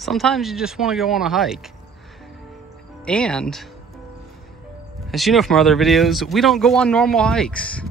Sometimes you just want to go on a hike. And, as you know from our other videos, we don't go on normal hikes.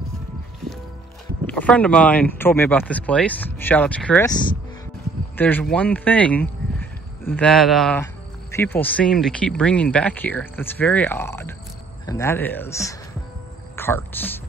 A friend of mine told me about this place. Shout out to Chris. There's one thing that uh, people seem to keep bringing back here that's very odd, and that is carts.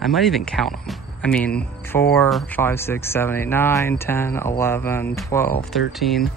I might even count them. I mean, 4, 5, 6, 7, 8, 9, 10, 11, 12, 13,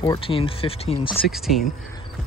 14, 15, 16.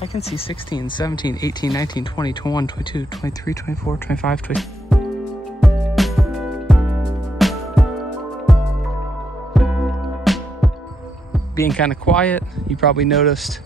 I can see 16, 17, 18, 19, 20, 21, 22, 23, 24, 25, 26. Being kind of quiet, you probably noticed,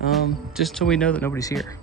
um, just until we know that nobody's here.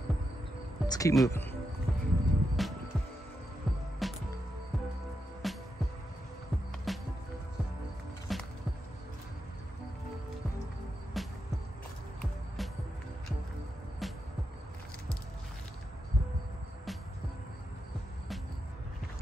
Let's keep moving.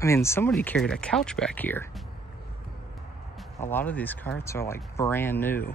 I mean, somebody carried a couch back here. A lot of these carts are like brand new.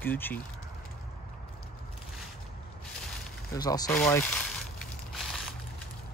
Gucci. There's also like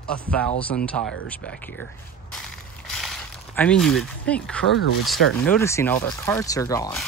a thousand tires back here. I mean, you would think Kroger would start noticing all their carts are gone.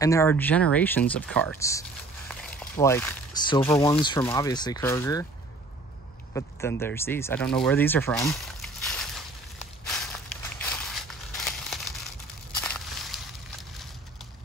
And there are generations of carts. Like silver ones from obviously Kroger. But then there's these. I don't know where these are from.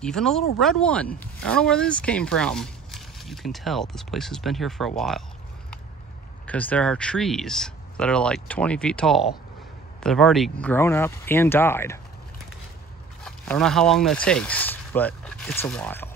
Even a little red one. I don't know where this came from. You can tell this place has been here for a while. Because there are trees that are like 20 feet tall that have already grown up and died. I don't know how long that takes, but it's a while.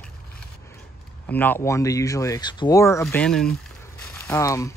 I'm not one to usually explore abandoned, um,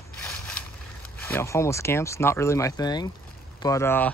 you know, homeless camps. Not really my thing, but uh,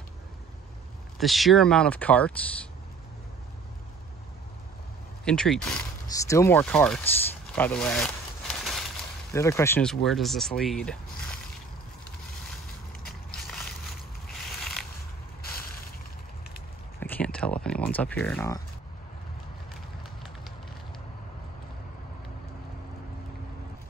the sheer amount of carts intrigued me. Still more carts, by the way. The other question is, where does this lead? I can't tell if anyone's up here or not.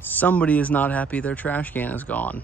Somebody is not happy their trash can is gone.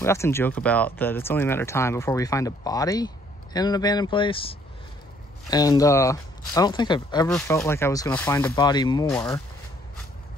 We often joke about that it's only a matter of time before we find a body in an abandoned place. And uh, I don't think I've ever felt like I was going to find a body more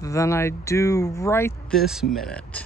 than I do right this minute.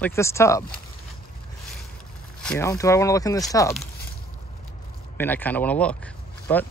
Like this tub. You know, do I want to look in this tub? I mean, I kind of want to look, but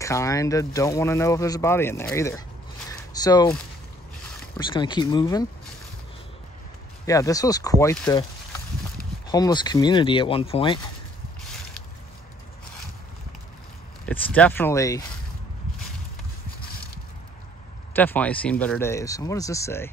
kind of don't want to know if there's a body in there either. So we're just going to keep moving. Yeah, this was quite the homeless community at one point. It's definitely, definitely seen better days. And what does this say?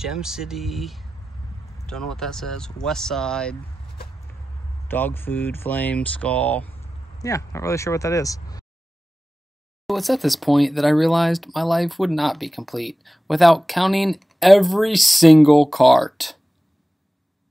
Gem City. Don't know what that says. West Side. Dog food, flame, skull. Yeah, not really sure what that is. So it's at this point that I realized my life would not be complete without counting every single cart.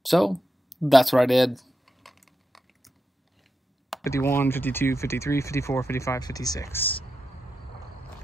So that's what I did. 51, 52, 53, 54, 55, 56,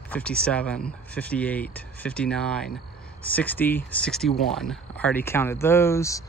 57, 58, 59, 60, 61. I already counted those.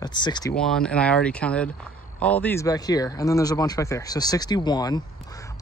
That's 61. And I already counted all these back here. And then there's a bunch back there. So 61.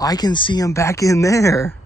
I can see them back in there.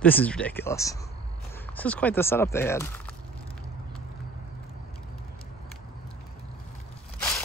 This is ridiculous. This is quite the setup they had.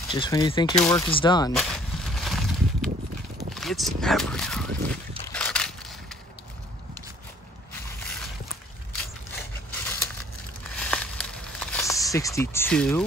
Just when you think your work is done, it's never done. 62,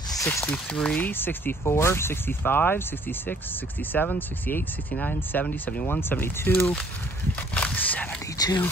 63, 64, 65, 66, 67, 68, 69, 70, 71, 72, 72.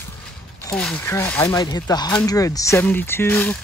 Holy crap, I might hit the 100, 72.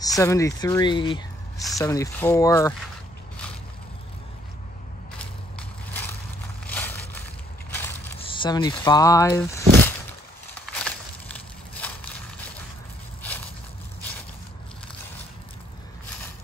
Seventy-three, seventy-four. 75.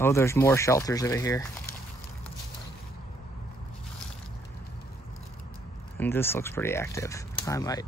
Oh, there's more shelters over here. And this looks pretty active. I might.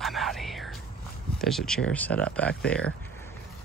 I'm out of here. There's a chair set up back there.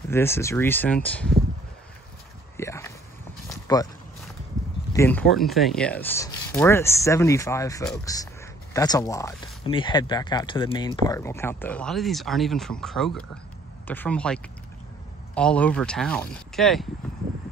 This is recent. Yeah. But the important thing is we're at 75 folks. That's a lot. Let me head back out to the main part and we'll count those. A lot of these aren't even from Kroger. They're from like all over town. Okay,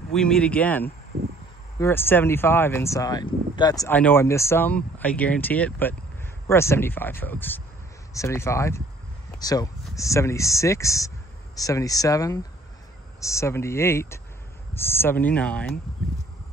we meet again. We were at 75 inside. That's, I know I missed some, I guarantee it, but we're at 75 folks. 75. So 76, 77, 78, 79,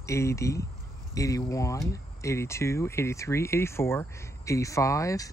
80, 81, 82, 83, 84, 85,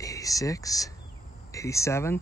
86, 87,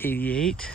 88,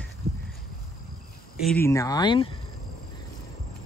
89,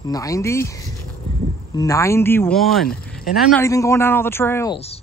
90, 91. And I'm not even going down all the trails.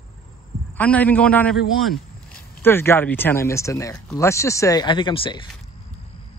I'm not even going down every one. There's got to be 10 I missed in there. Let's just say I think I'm safe.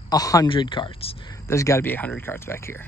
100 carts. There's got to be 100 carts back here.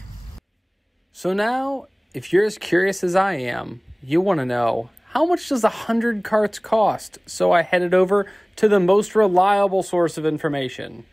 So now, if you're as curious as I am, you want to know how much does a 100 carts cost? So I headed over to the most reliable source of information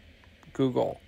Google.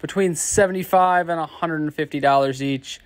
Between 75 and $150 each.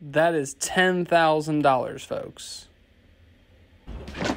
That is $10,000, folks.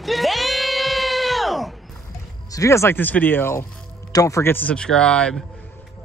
Damn! So if you guys like this video, don't forget to subscribe,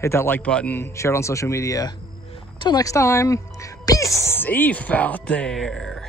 hit that like button, share it on social media. Until next time, be safe out there.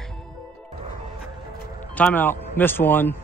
Timeout. Missed one.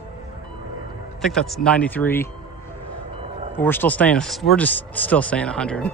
I think that's 93. But we're still staying, we're just still staying 100.